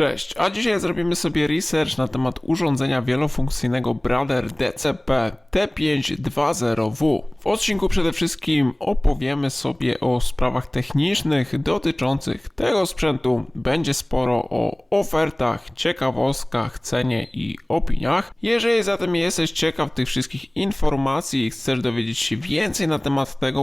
Cześć, a dzisiaj zrobimy sobie research na temat urządzenia wielofunkcyjnego Brother DCP T520W. W odcinku przede wszystkim opowiemy sobie o sprawach technicznych dotyczących tego sprzętu. Będzie sporo o ofertach, ciekawostkach, cenie i opiniach. Jeżeli zatem jesteś ciekaw tych wszystkich informacji i chcesz dowiedzieć się więcej na temat tego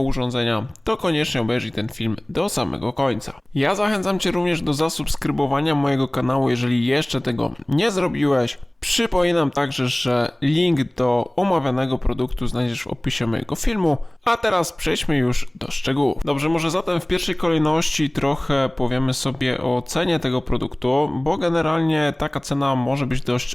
urządzenia, to koniecznie obejrzyj ten film do samego końca. Ja zachęcam Cię również do zasubskrybowania mojego kanału, jeżeli jeszcze tego nie zrobiłeś. Przypominam także, że link do omawianego produktu znajdziesz w opisie mojego filmu, a teraz przejdźmy już do szczegółów. Dobrze, może zatem w pierwszej kolejności trochę powiemy sobie o cenie tego produktu, bo generalnie taka cena może być dość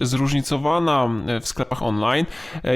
zróżnicowana w sklepach online.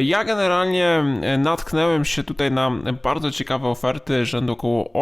Ja generalnie natknąłem się tutaj na bardzo ciekawe oferty rzędu około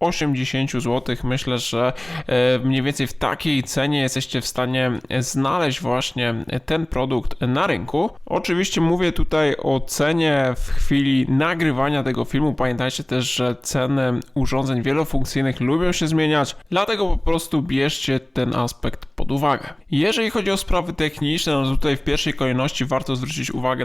880 zł. Myślę, że e, mniej więcej w takiej cenie jesteście w stanie znaleźć właśnie ten produkt na rynku. Oczywiście mówię tutaj o cenie w chwili nagrywania tego filmu. Pamiętajcie też, że ceny urządzeń wielofunkcyjnych lubią się zmieniać, dlatego po prostu bierzcie ten aspekt pod uwagę. Jeżeli chodzi o sprawy techniczne, no tutaj w pierwszej kolejności warto zwrócić uwagę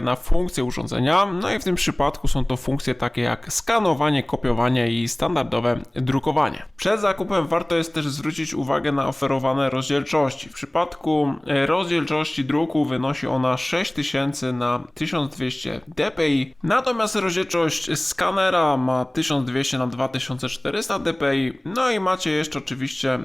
na funkcje urządzenia, no i w tym przypadku są to funkcje takie jak skanowanie, kopiowanie i standardowe drukowanie. Przed zakupem warto jest też zwrócić uwagę na oferowane rozdzielczości. W przypadku e, rozdzielczości druku wynosi ona 6000 na 1200 dpi, natomiast rozdzielczość skanera ma 1200 na 2400 dpi, no i macie jeszcze oczywiście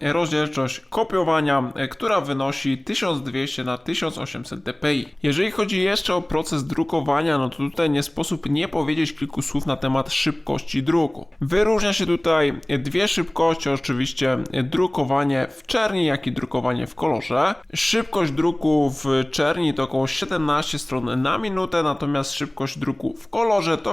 rozdzielczość kopiowania, e, która wynosi 1200 na 1800 dpi. Jeżeli chodzi jeszcze o proces drukowania, no to tutaj nie sposób nie powiedzieć kilku słów na temat szybkości druku. Wyróżnia się tutaj dwie szybkości, oczywiście drukowanie w czerni, jak i drukowanie w kolorze. Szybkość druku w czerni to około 17 stron na minutę, natomiast szybkość druku w kolorze to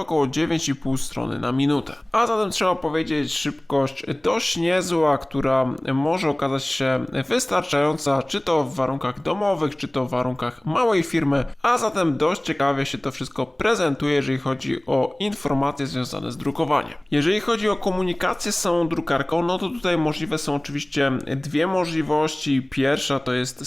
około 9,5 strony na minutę. A zatem trzeba powiedzieć szybkość dość niezła, która może okazać się wystarczająca, czy to w warunkach domowych, czy to w warunkach małej firmy, a zatem dość ciekawie się to wszystko prezentuje, jeżeli chodzi o informacje związane z drukowaniem. Jeżeli chodzi o komunikację z samą drukarką, no to tutaj możliwe są oczywiście dwie możliwości. Pierwsza to jest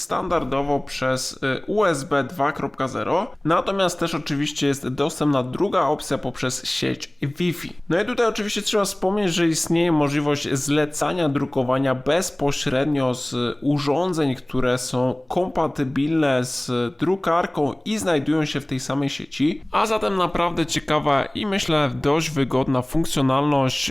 standardowo przez y, USB 2.0, natomiast też oczywiście jest dostępna druga opcja poprzez sieć Wi-Fi. No i tutaj oczywiście trzeba wspomnieć, że istnieje możliwość zlecania drukowania bezpośrednio z urządzeń, które są kompatybilne z drukarką i znajdują się w tej samej sieci, a zatem naprawdę ciekawa i myślę dość wygodna funkcjonalność,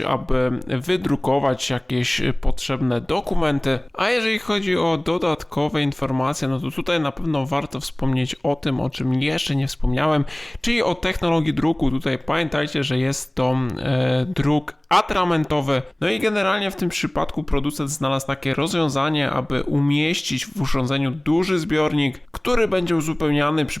aby wydrukować jakieś potrzebne dokumenty. A jeżeli chodzi o dodatkowe informacje, no to tutaj na pewno warto wspomnieć o tym, o czym jeszcze nie wspomniałem, czyli o technologii druku. Tutaj pamiętajcie, że jest to e, druk atramentowy. No i generalnie w tym przypadku producent znalazł takie rozwiązanie, aby umieścić w urządzeniu duży zbiornik, który będzie uzupełniany przy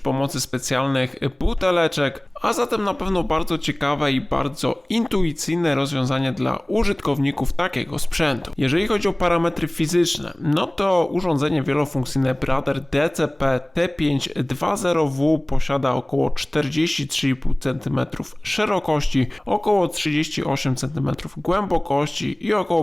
pomocy specjalnych buteleczek, a zatem na pewno bardzo ciekawe i bardzo intuicyjne rozwiązanie dla użytkowników takiego sprzętu. Jeżeli chodzi o parametry fizyczne, no to urządzenie wielofunkcyjne Brother DCP T520W posiada około 43,5 cm szerokości, około 38 cm głębokości i około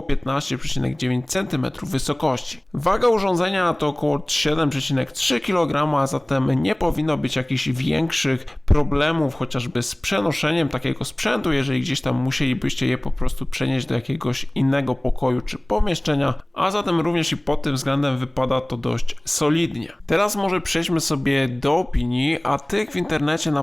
15,9 cm wysokości. Waga urządzenia to około 7,3 kg, a zatem nie powinno być jakichś większych problemów, chociażby z przenoszeniem takiego sprzętu, jeżeli gdzieś tam musielibyście je po prostu przenieść do jakiegoś innego pokoju czy pomieszczenia, a zatem również i pod tym względem wypada to dość solidnie. Teraz może przejdźmy sobie do opinii, a tych w internecie na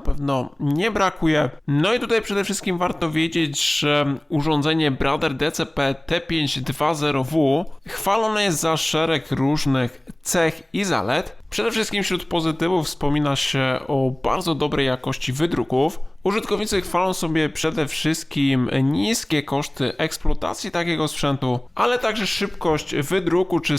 pewno nie brakuje. No i tutaj przede wszystkim warto wiedzieć, że urządzenie Brother DCP T520W chwalone jest za szereg różnych cech i zalet. Przede wszystkim wśród pozytywów wspomina się o bardzo dobrej jakości wydruków, Użytkownicy chwalą sobie przede wszystkim niskie koszty eksploatacji takiego sprzętu, ale także szybkość wydruku czy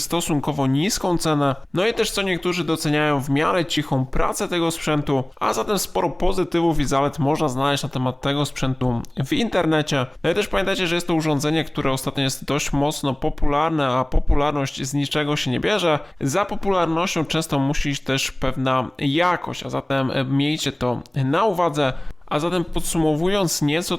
stosunkowo niską cenę. No i też co niektórzy doceniają w miarę cichą pracę tego sprzętu, a zatem sporo pozytywów i zalet można znaleźć na temat tego sprzętu w internecie. No i też pamiętajcie, że jest to urządzenie, które ostatnio jest dość mocno popularne, a popularność z niczego się nie bierze. Za popularnością często musi iść też pewna jakość, a zatem miejcie to na uwadze. A zatem podsumowując nieco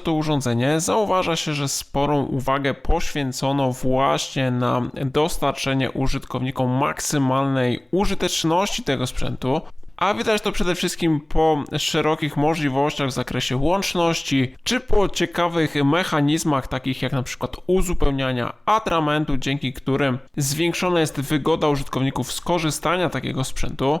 to urządzenie, zauważa się, że sporą uwagę poświęcono właśnie na dostarczenie użytkownikom maksymalnej użyteczności tego sprzętu. A widać to przede wszystkim po szerokich możliwościach w zakresie łączności, czy po ciekawych mechanizmach takich jak na przykład uzupełniania atramentu, dzięki którym zwiększona jest wygoda użytkowników skorzystania takiego sprzętu.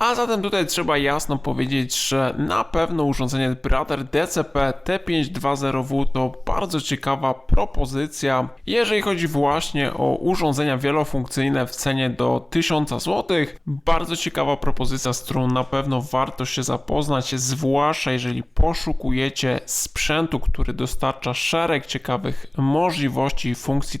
A zatem tutaj trzeba jasno powiedzieć, że na pewno urządzenie Brother DCP T520W to bardzo ciekawa propozycja, jeżeli chodzi właśnie o urządzenia wielofunkcyjne w cenie do 1000 zł. Bardzo ciekawa propozycja, z którą na pewno warto się zapoznać, zwłaszcza jeżeli poszukujecie sprzętu, który dostarcza szereg ciekawych możliwości i funkcji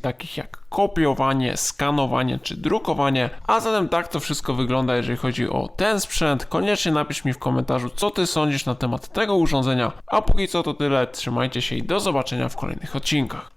takich jak kopiowanie, skanowanie czy drukowanie. A zatem tak to wszystko wygląda, jeżeli chodzi o ten sprzęt. Koniecznie napisz mi w komentarzu, co ty sądzisz na temat tego urządzenia. A póki co to tyle, trzymajcie się i do zobaczenia w kolejnych odcinkach.